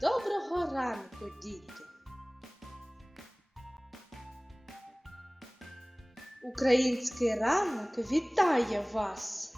Доброго ранку, діти! Український ранок вітає вас!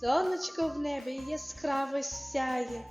Сонечко в небі яскраво сяє.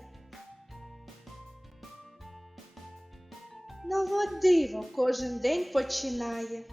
Нове диво кожен день починає.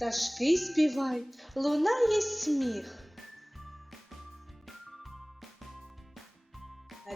Пташки співають, лунає сміх.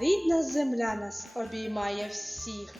Рідна земля нас обіймає всіх.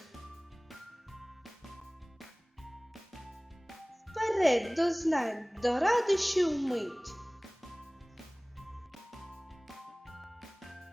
Вперед до знань, до радощів мить.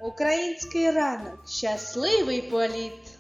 Український ранок, щасливий політ.